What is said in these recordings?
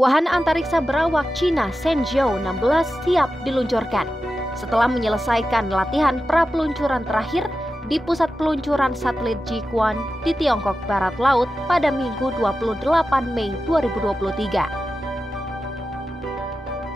Wahana antariksa berawak Cina Shenzhou 16 siap diluncurkan. Setelah menyelesaikan latihan pra-peluncuran terakhir di pusat peluncuran satelit Jiquan di Tiongkok Barat Laut pada Minggu 28 Mei 2023.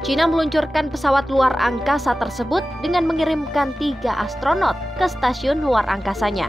Cina meluncurkan pesawat luar angkasa tersebut dengan mengirimkan tiga astronot ke stasiun luar angkasanya.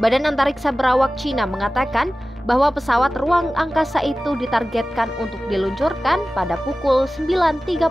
Badan Antariksa Berawak Cina mengatakan bahwa pesawat ruang angkasa itu ditargetkan untuk diluncurkan pada pukul 9.31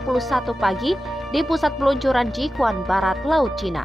pagi di pusat peluncuran Jiquan Barat Laut Cina.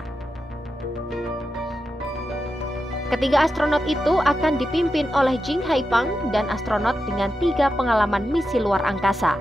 Ketiga astronot itu akan dipimpin oleh Jing Haipang dan astronot dengan tiga pengalaman misi luar angkasa.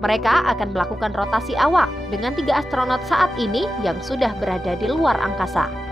Mereka akan melakukan rotasi awak dengan tiga astronot saat ini yang sudah berada di luar angkasa.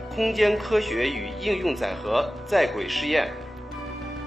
空间科学与应用载荷在轨试验，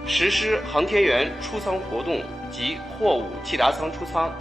实施航天员出舱活动及货物气闸舱出舱，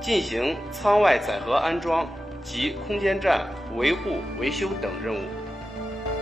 进行舱外载荷安装及空间站维护维修等任务。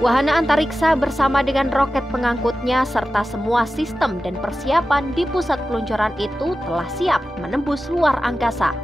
Wahana antariksa bersama dengan roket pengangkutnya serta semua sistem dan persiapan di pusat peluncuran itu telah siap menembus luar angkasa.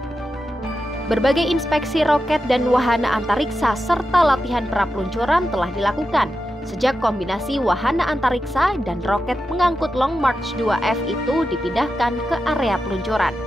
Berbagai inspeksi roket dan wahana antariksa serta latihan pra-peluncuran telah dilakukan sejak kombinasi wahana antariksa dan roket pengangkut Long March 2F itu dipindahkan ke area peluncuran.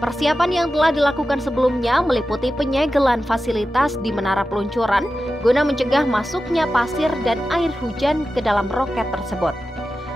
Persiapan yang telah dilakukan sebelumnya meliputi penyegelan fasilitas di menara peluncuran guna mencegah masuknya pasir dan air hujan ke dalam roket tersebut.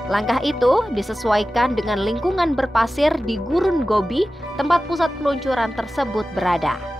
Langkah itu disesuaikan dengan lingkungan berpasir di Gurun Gobi, tempat pusat peluncuran tersebut berada.